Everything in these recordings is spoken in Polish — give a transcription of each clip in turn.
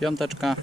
piąteczka.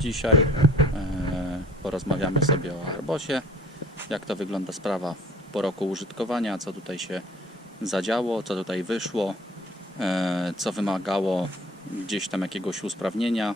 Dzisiaj e, porozmawiamy sobie o Arbosie, jak to wygląda sprawa po roku użytkowania, co tutaj się zadziało, co tutaj wyszło, e, co wymagało gdzieś tam jakiegoś usprawnienia.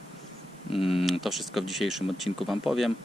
Mm, To wszystko w dzisiejszym odcinku Wam powiem.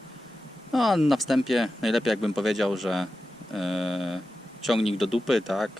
No a na wstępie najlepiej jakbym powiedział, że e, ciągnik do dupy, tak,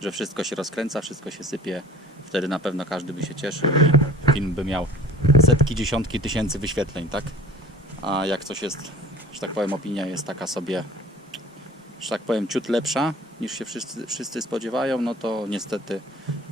że wszystko się rozkręca, wszystko się sypie. Wtedy na pewno każdy by się cieszył i film by miał setki, dziesiątki tysięcy wyświetleń, tak? A jak coś jest, że tak powiem, opinia jest taka sobie, że tak powiem, ciut lepsza niż się wszyscy, wszyscy spodziewają, no to niestety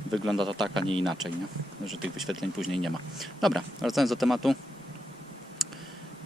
wygląda to tak, a nie inaczej, nie? że tych wyświetleń później nie ma. Dobra, wracając do tematu.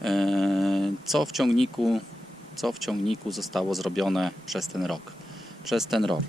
Eee, Co w ciągniku, co w ciągniku zostało zrobione przez ten rok? Przez ten rok.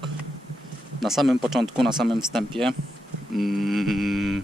Na samym początku, na samym wstępie mm,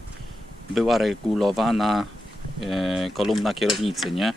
była regulowana e, kolumna kierownicy, nie?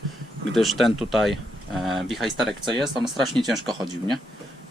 Gdyż ten tutaj e, wichajsterek co jest, on strasznie ciężko chodził, nie?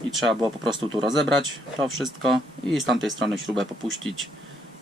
I trzeba było po prostu tu rozebrać to wszystko i z tamtej strony śrubę popuścić,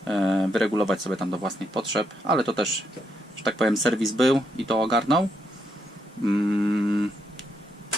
e, wyregulować sobie tam do własnych potrzeb, ale to też, że tak powiem, serwis był i to ogarnął. Mm,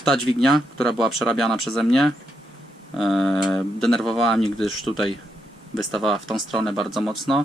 ta dźwignia, która była przerabiana przeze mnie, denerwowała mnie, gdyż tutaj wystawała w tą stronę bardzo mocno.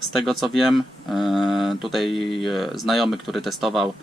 Z tego co wiem, e, tutaj e, znajomy, który testował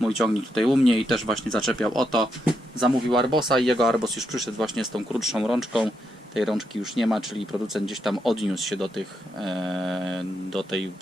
mój ciągnik tutaj u mnie i też właśnie zaczepiał o to, zamówił Arbosa i jego Arbos już przyszedł właśnie z tą krótszą rączką. Tej rączki już nie ma, czyli producent gdzieś tam odniósł się do tych, e, do tej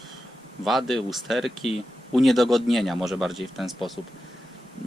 wady, usterki, uniedogodnienia może bardziej w ten sposób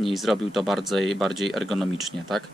i zrobił to bardziej, bardziej ergonomicznie, tak?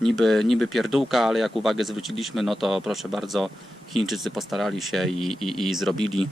Niby, niby pierdółka, ale jak uwagę zwróciliśmy, no to proszę bardzo, Chińczycy postarali się i, i, i zrobili,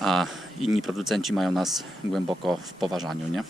a inni producenci mają nas głęboko w poważaniu, nie?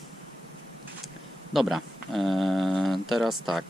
Dobra, eee, teraz tak,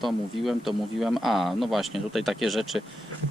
to mówiłem, to mówiłem, a no właśnie, tutaj takie rzeczy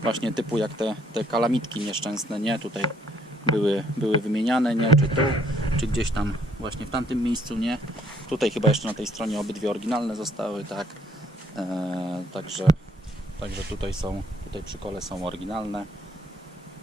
właśnie typu jak te, te kalamitki nieszczęsne, nie? Tutaj były, były wymieniane, nie? Czy tu, czy gdzieś tam właśnie w tamtym miejscu, nie? Tutaj chyba jeszcze na tej stronie obydwie oryginalne zostały, tak? Eee, także, także tutaj są, tutaj przy kole są oryginalne.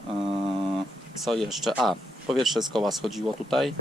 Eee, co jeszcze? A, powietrze z koła schodziło tutaj.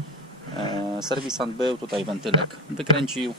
Eee, serwisant był, tutaj wentylek wykręcił,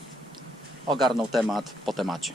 ogarnął temat po temacie.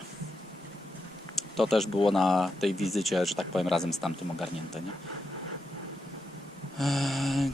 To też było na tej wizycie, że tak powiem, razem z tamtym ogarnięte, nie?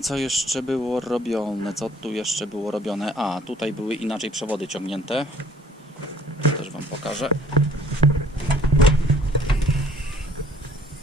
Co jeszcze było robione? Co tu jeszcze było robione? A, tutaj były inaczej przewody ciągnięte. Pokażę.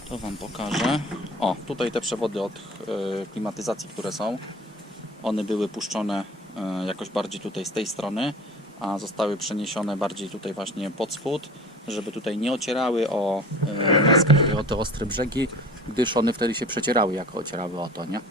To Wam pokażę. O, tutaj te przewody od e, klimatyzacji, które są, one były puszczone e, jakoś bardziej tutaj z tej strony, a zostały przeniesione bardziej tutaj właśnie pod spód, żeby tutaj nie ocierały o e, o te ostre brzegi, gdyż one wtedy się przecierały, jak ocierały o to, nie?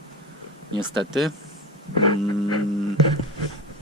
Niestety.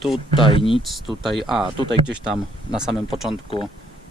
Tutaj nic, tutaj, a tutaj gdzieś tam na samym początku,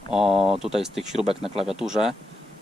o tutaj z tych śrubek na klawiaturze,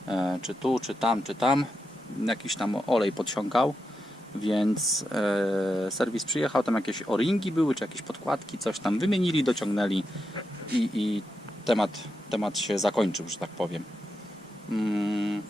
e, czy tu, czy tam, czy tam, jakiś tam olej podsiąkał, więc e, serwis przyjechał, tam jakieś o-ringi były, czy jakieś podkładki, coś tam wymienili, dociągnęli i, i temat, temat się zakończył, że tak powiem. Mm,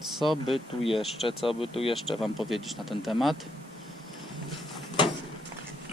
co by tu jeszcze, co by tu jeszcze Wam powiedzieć na ten temat?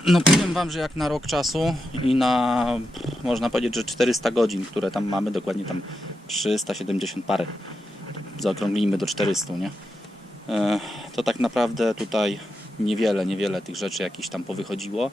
No powiem Wam, że jak na rok czasu i na, można powiedzieć, że 400 godzin, które tam mamy, dokładnie tam 370 parę, zaokrąglimy do 400, nie? E, To tak naprawdę tutaj niewiele, niewiele tych rzeczy jakichś tam powychodziło.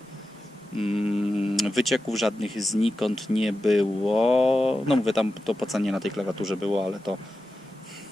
Mm, Wycieków żadnych znikąd nie było. No mówię, tam to pocenie na tej klawiaturze było, ale to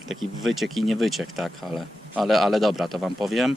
taki wyciek i nie wyciek, tak, ale, ale, ale dobra, to Wam powiem.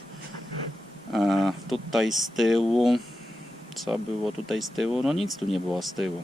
E, tutaj z tyłu, co było tutaj z tyłu? No nic tu nie było z tyłu.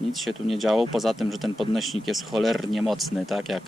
Nic się tu nie działo, poza tym, że ten podnośnik jest cholernie mocny, tak, jak,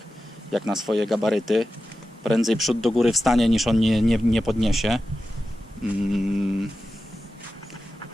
jak na swoje gabaryty. Prędzej przód do góry wstanie, niż on nie, nie, nie podniesie. Mm,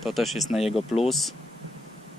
to też jest na jego plus.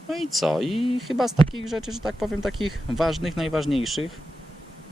No i co? I chyba z takich rzeczy, że tak powiem, takich ważnych, najważniejszych,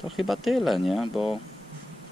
to chyba tyle, nie? Bo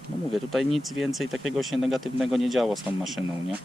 no mówię, tutaj nic więcej takiego się negatywnego nie działo z tą maszyną, nie?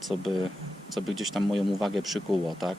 Co by, co by gdzieś tam moją uwagę przykuło, tak?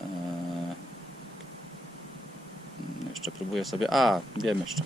Eee, jeszcze próbuję sobie. A, wiem jeszcze.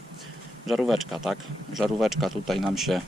Żaróweczka, tak? Żaróweczka tutaj nam się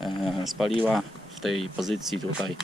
e, spaliła. W tej pozycji tutaj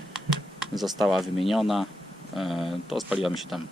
została wymieniona. E, to spaliła mi się tam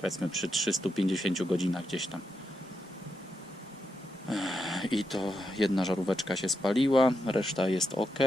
powiedzmy przy 350 godzinach gdzieś tam. E, I to jedna żaróweczka się spaliła, reszta jest ok.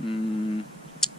Mm,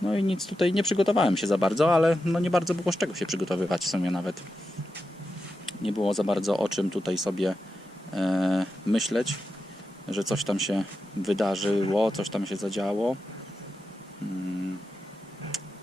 No i nic tutaj nie przygotowałem się za bardzo, ale no nie bardzo było z czego się przygotowywać w sumie nawet. Nie było za bardzo o czym tutaj sobie e, myśleć, że coś tam się wydarzyło, coś tam się zadziało. Mm,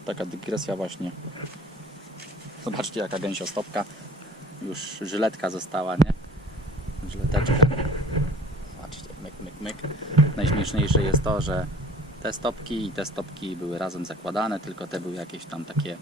taka dygresja właśnie. Zobaczcie jaka gęsiostopka. Już żyletka została, nie? Żyleteczka. Zobaczcie, myk, myk, myk. Najśmieszniejsze jest to, że te stopki i te stopki były razem zakładane, tylko te były jakieś tam takie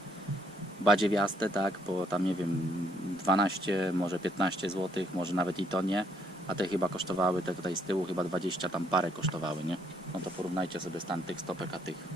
badziewiaste, tak, po tam nie wiem 12, może 15 zł, może nawet i to nie, a te chyba kosztowały, te tutaj z tyłu chyba 20 tam parę kosztowały, nie? No to porównajcie sobie stan tych stopek, a tych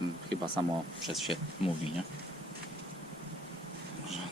mm, chyba samo przez się mówi, nie?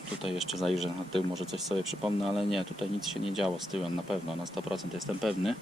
Tutaj jeszcze zajrzę na tył, może coś sobie przypomnę, ale nie, tutaj nic się nie działo z tyłem na pewno, na 100% jestem pewny.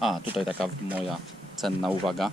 A, tutaj taka moja cenna uwaga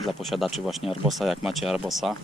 dla posiadaczy właśnie Arbosa. Jak macie Arbosa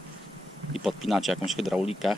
i podpinacie jakąś hydraulikę,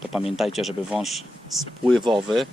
to pamiętajcie, żeby wąż spływowy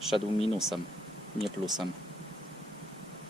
szedł minusem, nie plusem.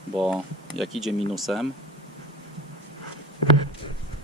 Bo jak idzie minusem,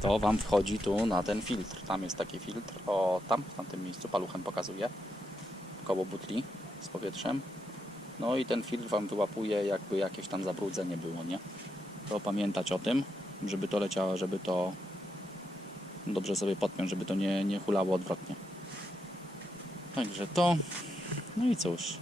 to Wam wchodzi tu na ten filtr. Tam jest taki filtr, o tam, w tamtym miejscu paluchem pokazuję, koło butli z powietrzem. No i ten filtr Wam wyłapuje, jakby jakieś tam zabrudzenie było, nie? To pamiętać o tym, żeby to leciało, żeby to dobrze sobie podpiąć, żeby to nie, nie hulało odwrotnie. Także to. No i cóż.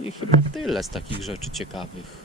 I chyba tyle z takich rzeczy ciekawych.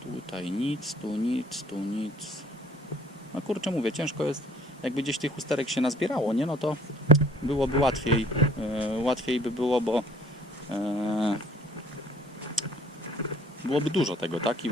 Tutaj nic, tu nic, tu nic. No kurczę, mówię, ciężko jest, jakby gdzieś tych usterek się nazbierało, nie? No to byłoby łatwiej. E, łatwiej by było, bo byłoby dużo tego, tak? I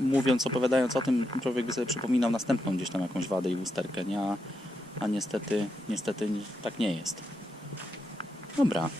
mówiąc, opowiadając o tym, człowiek by sobie przypominał następną gdzieś tam jakąś wadę i usterkę, nie? A, a niestety, niestety tak nie jest. Dobra.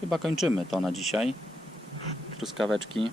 Chyba kończymy to na dzisiaj. Truskaweczki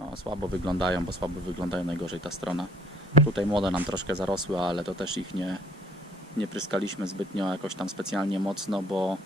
o, słabo wyglądają, bo słabo wyglądają najgorzej ta strona. Tutaj młode nam troszkę zarosły, ale to też ich nie, nie pryskaliśmy zbytnio jakoś tam specjalnie mocno, bo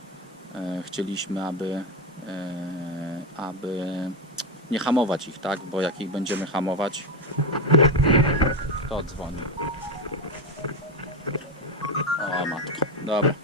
e, chcieliśmy, aby, e, aby nie hamować ich, tak? Bo jak ich będziemy hamować, to dzwoni. O matko, dobra.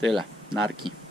Tyle, narki.